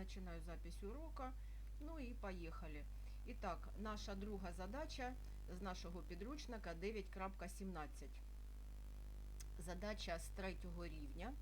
починаю запись урока. Ну і поїхали. І так, наша друга задача з нашого підручника 9.17. Задача з третього рівня.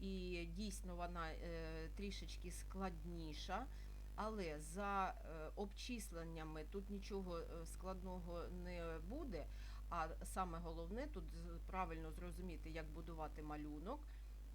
І дійсно вона е, трішечки складніша. Але за е, обчисленнями тут нічого е, складного не буде. А саме головне тут правильно зрозуміти, як будувати малюнок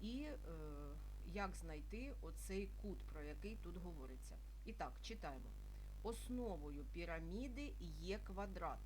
і е, як знайти оцей кут, про який тут говориться. І так, читаємо. Основою піраміди є квадрат.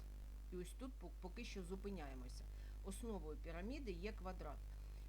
І ось тут поки що зупиняємося. Основою піраміди є квадрат.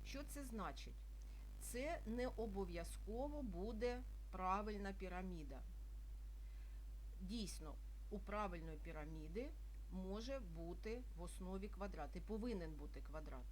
Що це значить? Це не обов'язково буде правильна піраміда. Дійсно, у правильної піраміди може бути в основі квадрат і повинен бути квадрат.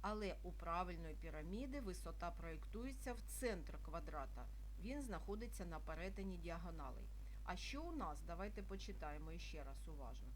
Але у правильної піраміди висота проєктується в центр квадрата. Він знаходиться на перетині діагоналей. А що у нас? Давайте почитаємо ще раз уважно.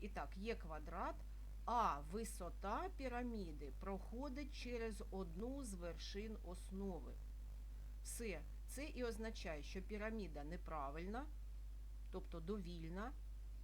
І так, є квадрат, а висота піраміди проходить через одну з вершин основи. Все. Це і означає, що піраміда неправильна, тобто довільна,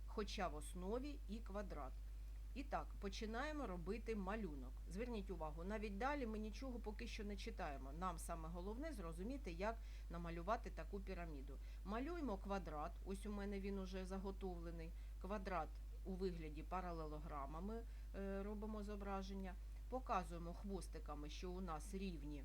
хоча в основі і квадрат. І так, починаємо робити малюнок. Зверніть увагу, навіть далі ми нічого поки що не читаємо. Нам саме головне зрозуміти, як намалювати таку піраміду. Малюємо квадрат, ось у мене він уже заготовлений. Квадрат у вигляді паралелограма ми е, робимо зображення. Показуємо хвостиками, що у нас рівні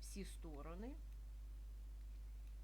всі сторони.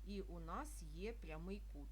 І у нас є прямий кут.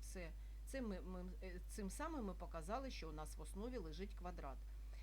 Все. Це ми, ми, е, цим самим ми показали, що у нас в основі лежить квадрат.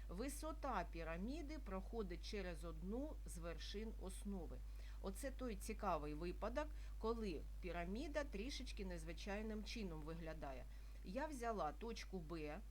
Висота піраміди проходить через одну з вершин основи. Оце той цікавий випадок, коли піраміда трішечки незвичайним чином виглядає. Я взяла точку Б,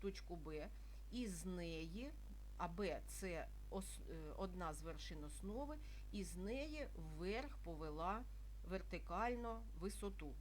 точку Б, і з неї, а Б це ос, е, одна з вершин основи, і з неї вверх повела вертикально висоту.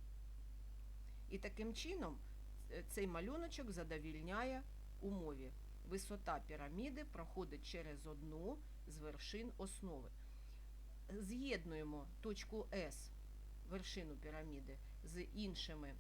І таким чином е, цей малюночок задовільняє умові. Висота піраміди проходить через одну з вершин основи. З'єднуємо точку С, вершину піраміди, з іншими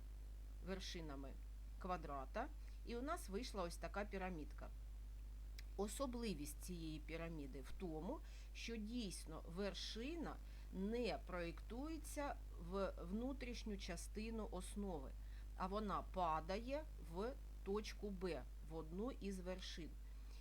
вершинами квадрата, і у нас вийшла ось така пірамідка. Особливість цієї піраміди в тому, що дійсно вершина не проєктується в внутрішню частину основи, а вона падає в точку Б, в одну із вершин.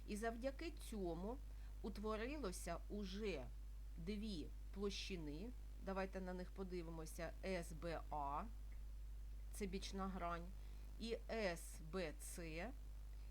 І завдяки цьому утворилося уже дві площини. Давайте на них подивимося СБА, це бічна грань, і СБЦ,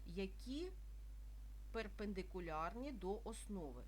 які перпендикулярні до основи.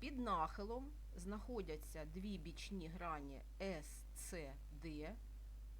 Під нахилом знаходяться дві бічні грані SCD,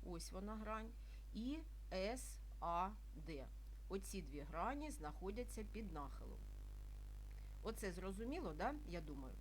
ось вона грань, і SAD. Оці дві грані знаходяться під нахилом. Оце зрозуміло, да? я думаю.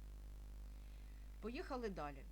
Поїхали далі.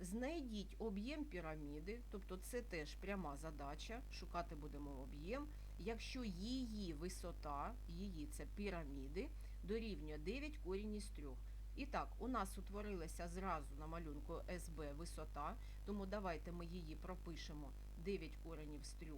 Знайдіть об'єм піраміди, тобто це теж пряма задача, шукати будемо об'єм, якщо її висота, її це піраміди, дорівнює 9 корінь із 3. І так, у нас утворилася зразу на малюнку СБ висота, тому давайте ми її пропишемо 9 коренів з 3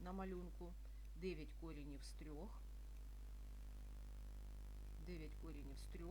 на малюнку, 9 коренів з 3, 9 коренів з 3.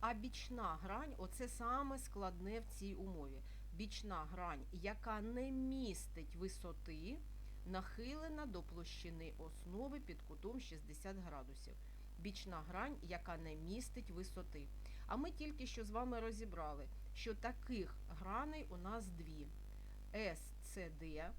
А бічна грань, оце саме складне в цій умові. Бічна грань, яка не містить висоти, нахилена до площини основи під кутом 60 градусів. Бічна грань, яка не містить висоти. А ми тільки що з вами розібрали, що таких граней у нас дві. SCD,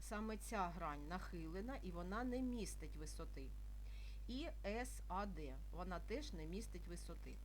саме ця грань нахилена і вона не містить висоти. І SAD, вона теж не містить висоти.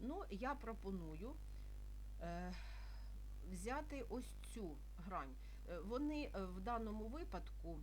Ну, я пропоную е, взяти ось цю грань. Е, Вони е, в даному випадку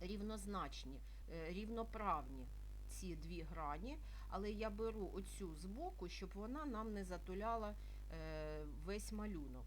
рівнозначні, е, рівноправні ці дві грані, але я беру оцю збоку, щоб вона нам не затуляла е, весь малюнок.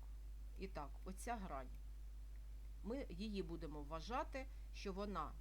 І так, оця грань. Ми її будемо вважати, що вона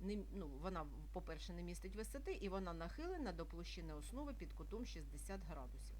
не, ну, вона, по-перше, не містить висоти, і вона нахилена до площини основи під кутом 60 градусів.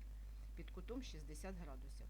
Під кутом 60 градусів.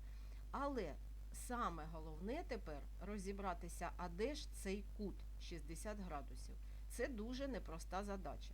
Але саме головне тепер розібратися, а де ж цей кут 60 градусів. Це дуже непроста задача.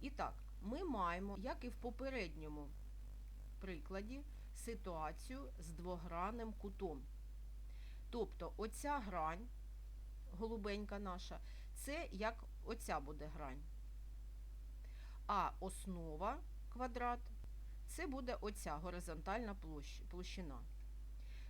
І так, ми маємо, як і в попередньому прикладі, ситуацію з двогранним кутом. Тобто оця грань, голубенька наша, це як оця буде грань. А основа квадрат це буде оця горизонтальна площ- площина.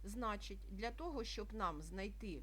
Значить, для того, щоб нам знайти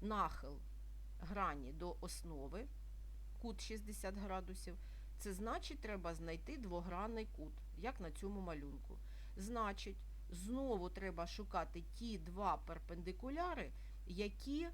нахил грані до основи, кут 60 градусів, це значить, треба знайти двогранний кут, як на цьому малюнку. Значить, знову треба шукати ті два перпендикуляри, які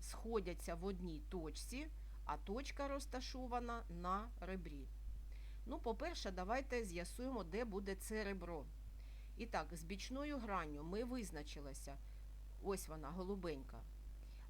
сходяться в одній точці, а точка розташована на ребрі. Ну, по-перше, давайте з'ясуємо, де буде це ребро. І так, з бічною гранню ми визначилися. Ось вона, голубенька.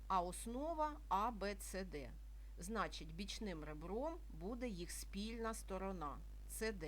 А основа А, Б, С, Д. Значить, бічним ребром буде їх спільна сторона СД.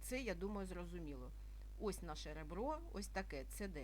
Це, я думаю, зрозуміло. Ось наше ребро, ось таке СД.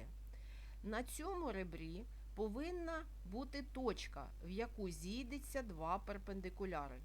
На цьому ребрі повинна бути точка, в яку зійдеться два перпендикуляри.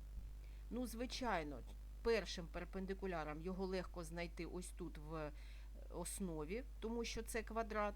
Ну, звичайно, першим перпендикуляром його легко знайти ось тут в основі, тому що це квадрат.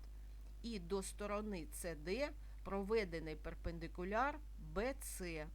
І до сторони CD проведений перпендикуляр BC,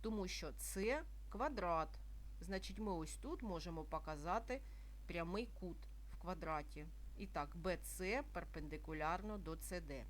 тому що це квадрат. Значить, ми ось тут можемо показати прямий кут в квадраті. І так, BC перпендикулярно до CD.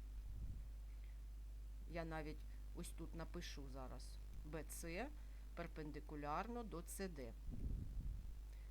Я навіть ось тут напишу зараз BC перпендикулярно до CD.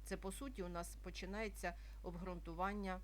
Це, по суті, у нас починається обґрунтування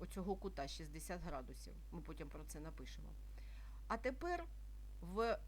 оцього кута 60 градусів. Ми потім про це напишемо. А тепер в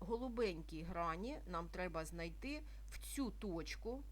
голубенькій грані нам треба знайти в цю точку,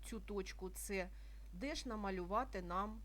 в цю точку С, де ж намалювати нам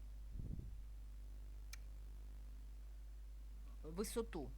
висоту,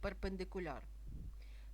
перпендикуляр.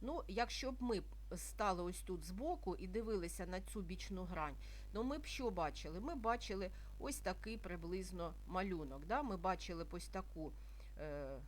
Ну, якщо б ми стали ось тут збоку і дивилися на цю бічну грань, то ми б що бачили? Ми бачили ось такий приблизно малюнок. Да? Ми бачили б ось таку, е,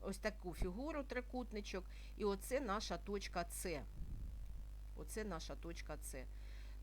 ось таку фігуру трикутничок, і оце наша точка С. Оце наша точка С.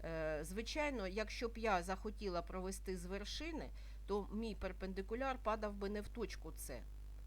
Е, звичайно, якщо б я захотіла провести з вершини, то мій перпендикуляр падав би не в точку С.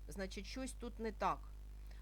Значить, щось тут не так.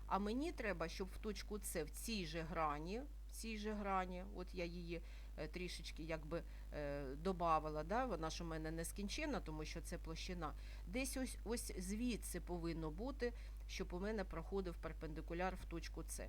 А мені треба, щоб в точку С в цій же грані, в цій же грані, от я її е, трішечки якби е, додавала, да? вона ж у мене не скінчена, тому що це площина. Десь ось, ось звідси повинно бути, щоб у мене проходив перпендикуляр в точку С.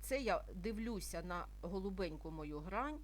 Це я дивлюся на голубеньку мою грань,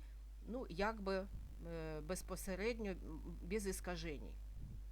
ну, якби е, безпосередньо, без іскажень.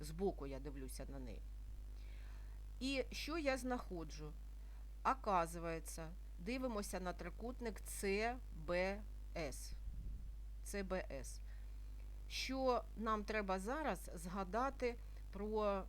Збоку я дивлюся на неї. І що я знаходжу? Оказується, дивимося на трикутник CBS. CBS. Що нам треба зараз згадати про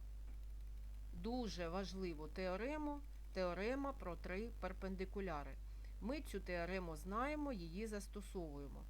дуже важливу теорему, теорема про три перпендикуляри. Ми цю теорему знаємо, її застосовуємо.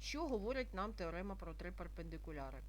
Що говорить нам теорема про три перпендикуляри?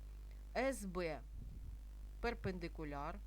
СБ перпендикуляр,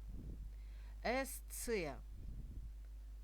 СЦ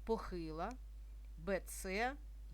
похила, БЦ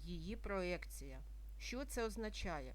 її проекція. Що це означає?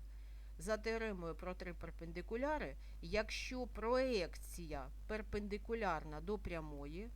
За теоремою про три перпендикуляри, якщо проекція перпендикулярна до прямої,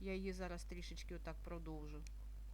я її зараз трішечки отак продовжу,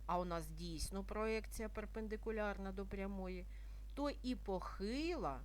а у нас дійсно проекція перпендикулярна до прямої, то і похила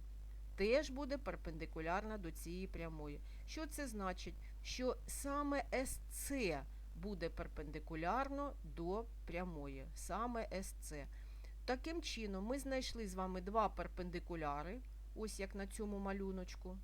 теж буде перпендикулярна до цієї прямої. Що це значить? Що саме СЦ буде перпендикулярно до прямої, саме СЦ. Таким чином, ми знайшли з вами два перпендикуляри, ось як на цьому малюночку,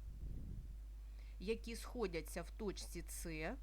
які сходяться в точці С.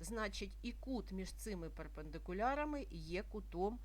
Значить, і кут між цими перпендикулярами є кутом,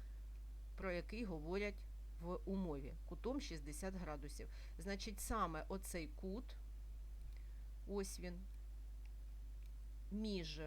про який говорять в умові, кутом 60 градусів. Значить, саме оцей кут, ось він, між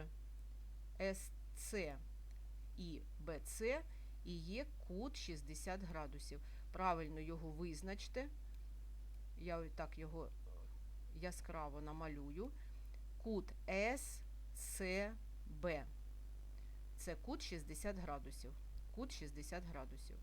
СЦ і БЦ і є кут 60 градусів. Правильно його визначте. Я так його яскраво намалюю. Кут СЦБ. Б. Це кут 60 градусів. Кут 60 градусів.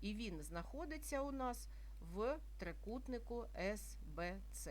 І він знаходиться у нас в трикутнику СБЦ.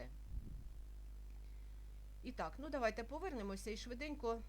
І так, ну давайте повернемося і швиденько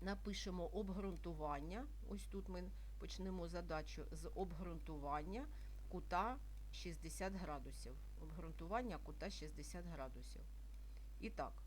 напишемо обґрунтування. Ось тут ми почнемо задачу з обґрунтування кута 60 градусів. Обґрунтування кута 60 градусів. І так,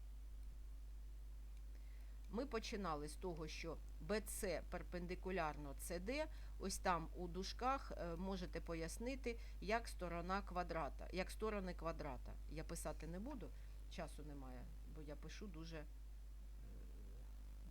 ми починали з того, що BC перпендикулярно CD. Ось там у дужках е, можете пояснити, як сторона квадрата, як сторони квадрата. Я писати не буду, часу немає, бо я пишу дуже е,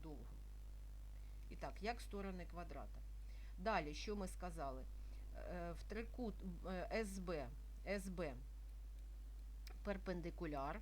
довго. І так, як сторони квадрата. Далі, що ми сказали? Е, В трикут СБ, СБ перпендикуляр,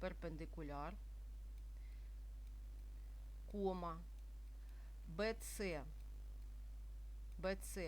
перпендикуляр, кома, БЦ, БЦ,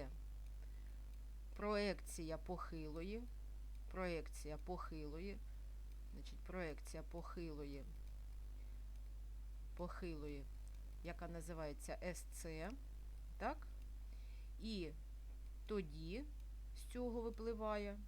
проекція похилої, проекція похилої, значить, проекція похилої, похилої, яка називається СЦ, так? І тоді з цього випливає,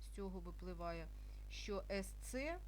з цього випливає, що СЦ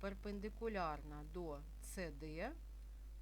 перпендикулярна до CD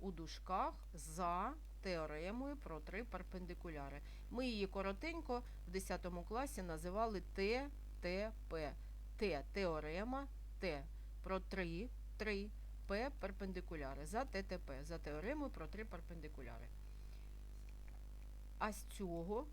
у дужках за теоремою про три перпендикуляри. Ми її коротенько в 10 класі називали ТТП. Т теорема, Т про три, три, П перпендикуляри за ТТП, за теоремою про три перпендикуляри. А з цього,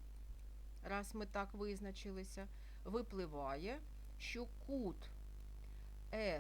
раз ми так визначилися, випливає, що кут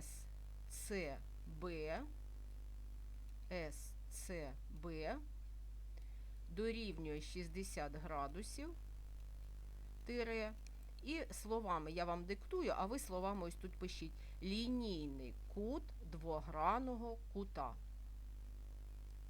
СЦБ, СЦБ дорівнює 60 градусів тире. І словами я вам диктую, а ви словами ось тут пишіть лінійний кут двогранного кута.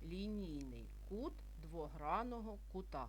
Лінійний кут двогранного кута.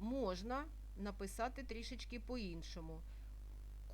Можна написати трішечки по-іншому.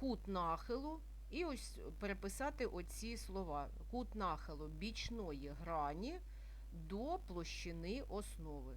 Кут нахилу і ось переписати оці слова. Кут нахилу бічної грані до площини основи.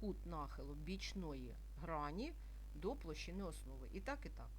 Кут нахилу бічної грані до площини основи. І так, і так.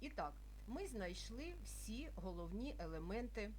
І так, ми знайшли всі головні елементи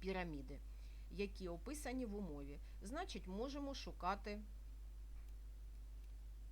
піраміди, які описані в умові. Значить, можемо шукати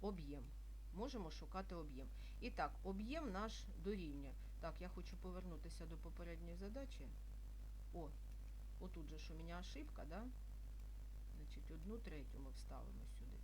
об'єм. Можемо шукати об'єм. І так, об'єм наш дорівнює. Так, я хочу повернутися до попередньої задачі. О, отут же ж у мене ошибка, да? Значить, одну третю ми вставимо сюди.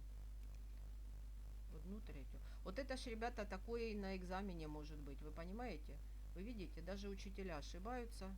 Одну третью. Вот это ж, ребята, такое и на экзамене может быть. Вы понимаете? Вы видите, даже учителя ошибаются.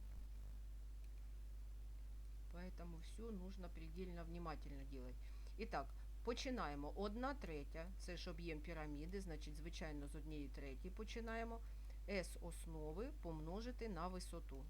Поэтому все нужно предельно внимательно делать. Итак, починаємо. Одна третя, це ж об'єм піраміди, значить, звичайно, з однієї третьої починаємо. С основи помножити на висоту.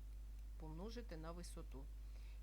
Помножити на висоту.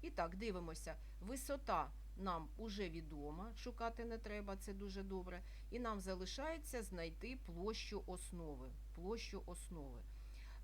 І так, дивимося. Висота нам уже відома, шукати не треба, це дуже добре. І нам залишається знайти площу основи. Площу основи.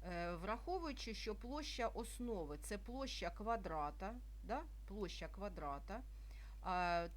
Е, враховуючи, що площа основи це площа квадрата, да? площа квадрата,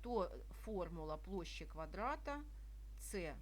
то формула площі квадрата це,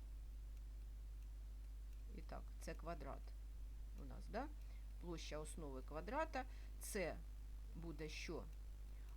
і так, квадрат у нас, да? площа основи квадрата, це буде що?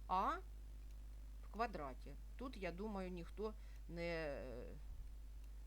А в квадраті. Тут, я думаю, ніхто не е,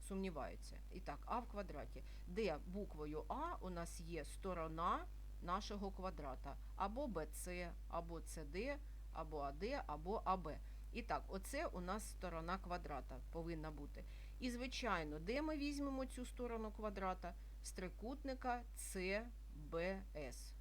сумнівається. І так, А в квадраті, де буквою А у нас є сторона нашого квадрата. Або BC, або CD, або AD, або AB. І так, оце у нас сторона квадрата повинна бути. І, звичайно, де ми візьмемо цю сторону квадрата? З трикутника CBS.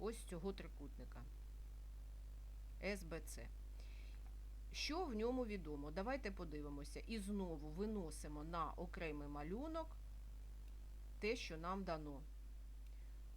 Ось цього трикутника. СБЦ. Що в ньому відомо? Давайте подивимося. І знову виносимо на окремий малюнок те, що нам дано.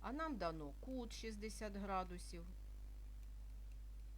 А нам дано кут 60 градусів.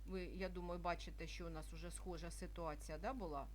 Ви, я думаю, бачите, що у нас вже схожа ситуація да, була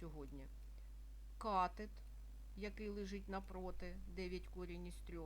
сьогодні. Катет, який лежить напроти, 9 корінь із 3.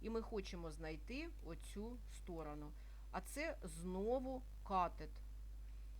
І ми хочемо знайти оцю сторону. А це знову катет.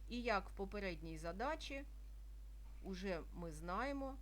І як в попередній задачі, уже ми знаємо,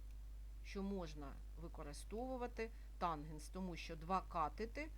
що можна використовувати тангенс, тому що два катети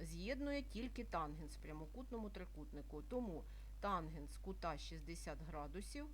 з'єднує тільки тангенс в прямокутному трикутнику. Тому тангенс кута 60 градусів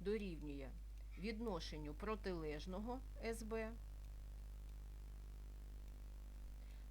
дорівнює відношенню протилежного СБ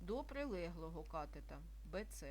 до прилеглого катета БЦ.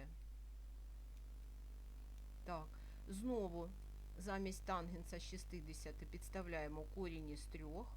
Так, знову замість тангенса 60 підставляємо корінь із трьох.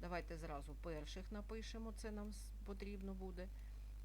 Давайте зразу перших напишемо, це нам потрібно буде.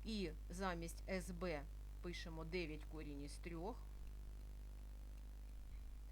І замість СБ пишемо 9 корінь із трьох.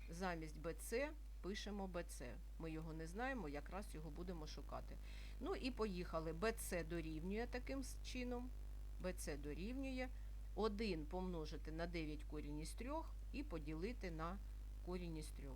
Замість БЦ пишемо БЦ. Ми його не знаємо, якраз його будемо шукати. Ну і поїхали. БЦ дорівнює таким чином. БЦ дорівнює 1 помножити на 9 корінь із 3 і поділити на корінь із 3.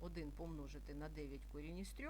1 помножити на 9 корінь із 3,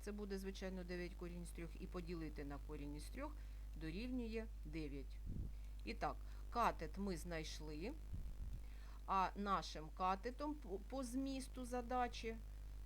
це буде, звичайно, 9 корінь із 3, і поділити на корінь із 3 дорівнює 9. І так, катет ми знайшли, а нашим катетом по- змісту задачі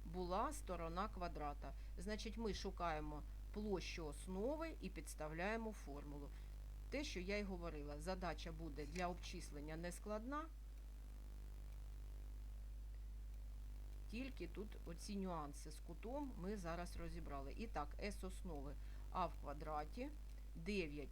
була сторона квадрата. Значить, ми шукаємо площу основи і підставляємо формулу. Те, що я й говорила, задача буде для обчислення нескладна, тільки тут оці нюанси з кутом ми зараз розібрали. І так, S основи А в квадраті 9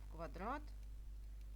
в квадрат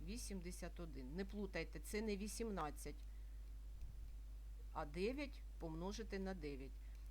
81. Не плутайте, це не 18, а 9 помножити на 9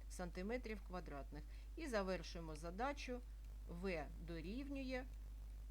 сантиметрів квадратних. І завершуємо задачу. В дорівнює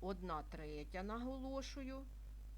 1 третя, наголошую.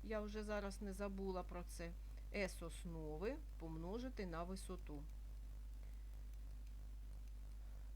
Я вже зараз не забула про це. С основи помножити на висоту.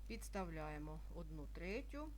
Підставляємо 1 третю.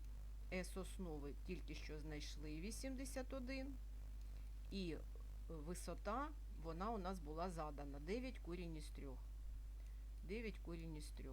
С основи тільки що знайшли 81. І висота, вона у нас була задана 9 корінь із 3. 9 корінь із 3.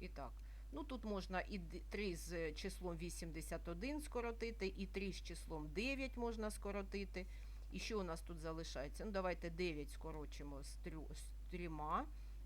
І так, ну тут можна і 3 з числом 81 скоротити, і 3 з числом 9 можна скоротити. І що у нас тут залишається? Ну, давайте 9 скорочимо з 3, з 3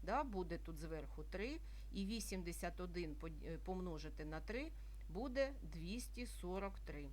да, буде тут зверху 3. І 81 е, помножити на 3 буде 243.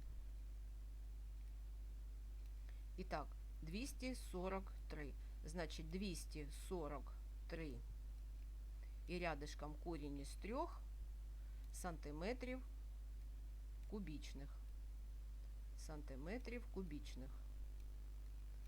І так, 243. Значить, 243 і рядишком корінь із 3 сантиметрів кубічних. Сантиметрів кубічних.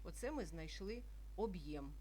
Оце ми знайшли об'єм.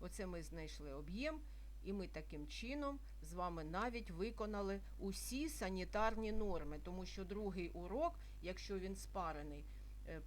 Оце ми знайшли об'єм, і ми таким чином з вами навіть виконали усі санітарні норми, тому що другий урок, якщо він спарений,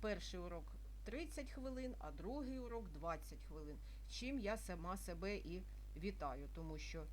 перший урок 30 хвилин, а другий урок 20 хвилин. Чим я сама себе і вітаю, тому що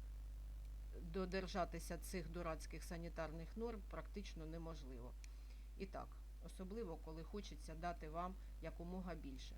додержатися цих дурацьких санітарних норм практично неможливо. І так, особливо, коли хочеться дати вам якомога більше.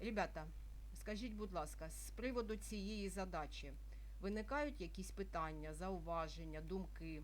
Ребята, скажіть, будь ласка, з приводу цієї задачі виникають якісь питання, зауваження, думки?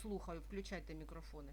Слухаю, включайте мікрофони.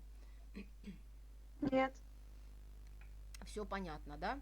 Нет. Все понятно, да?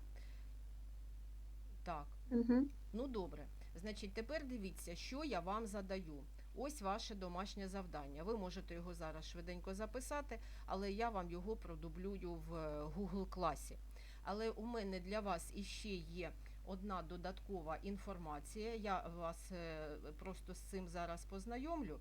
Так. Угу. Ну добре. Значить, тепер дивіться, що я вам задаю. Ось ваше домашнє завдання. Ви можете його зараз швиденько записати, але я вам його продублюю в е, Google класі. Але у мене для вас іще є одна додаткова інформація. Я вас е, просто з цим зараз познайомлю,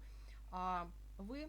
а ви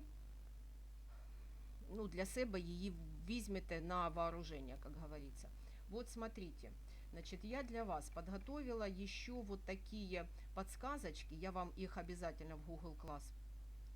ну, для себе її візьмете на вооружение, как говорится. Вот смотрите. Значит, я для вас подготовила еще вот такие подсказочки. Я вам их обязательно в Google класс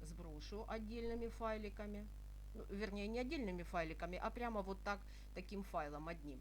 сброшу отдельными файликами. Ну, вернее, не отдельными файликами, а прямо вот так, таким файлом одним.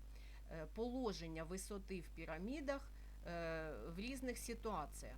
Е, Положення висоти в пірамідах е, в різних ситуаціях.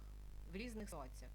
В різних ситуаціях.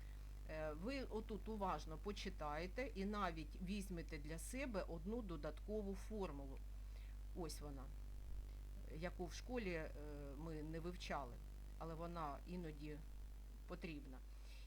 Е, Ви отут уважно почитаєте і навіть візьмете для себе одну додаткову формулу. Ось вона, яку в школі е, ми не вивчали, але вона іноді потрібна.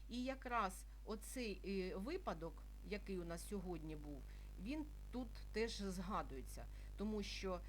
І якраз оцей е, випадок, який у нас сьогодні був, він тут теж згадується, тому що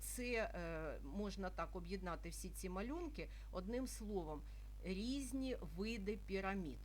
це можна так об'єднати всі ці малюнки одним словом різні види пірамід.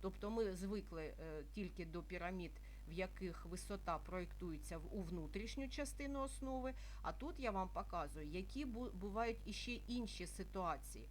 Тобто ми звикли е, тільки до пірамід, в яких висота проєктується у внутрішню частину основи, а тут я вам показую, які бу- бувають іще інші ситуації.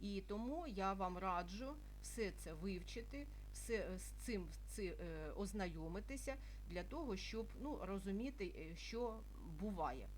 І тому я вам раджу все це вивчити, все е, з цим ці, е, ознайомитися для того, щоб ну, розуміти, е, що буває.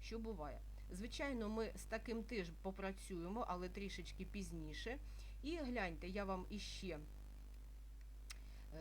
Що буває. Звичайно, ми з таким теж попрацюємо, але трішечки пізніше. І гляньте, я вам іще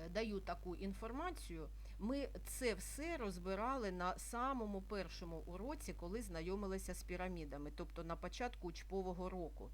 даю таку інформацію. Ми це все розбирали на самому першому уроці, коли знайомилися з пірамідами, тобто на початку учбового року.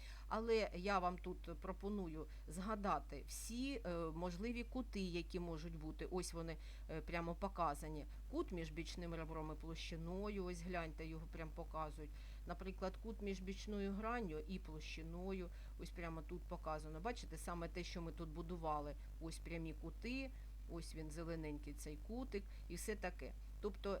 Але я вам тут пропоную згадати всі е, можливі кути, які можуть бути. Ось вони е, прямо показані. Кут між бічним ребром і площиною. Ось гляньте, його прямо показують. Наприклад, кут між бічною гранню і площиною. Ось прямо тут показано. Бачите, саме те, що ми тут будували. Ось прямі кути, ось він зелененький цей кутик і все таке. Тобто,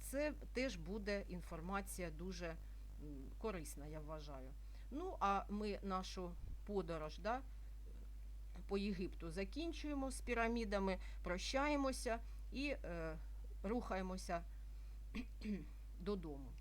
це теж буде інформація дуже корисна, я вважаю. Ну, а ми нашу подорож да, по Єгипту закінчуємо з пірамідами, прощаємося і е, рухаємося додому.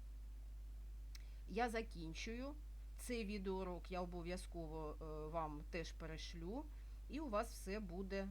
Я закінчую. Цей відеоурок я обов'язково е, вам теж перешлю, і у вас все буде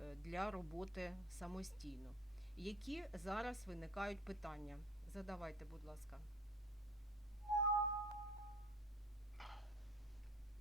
е, для роботи самостійно. Які зараз виникають питання? Задавайте, будь ласка.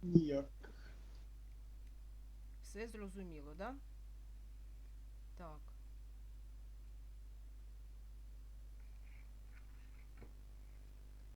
Ніяк. Все зрозуміло, да? Так.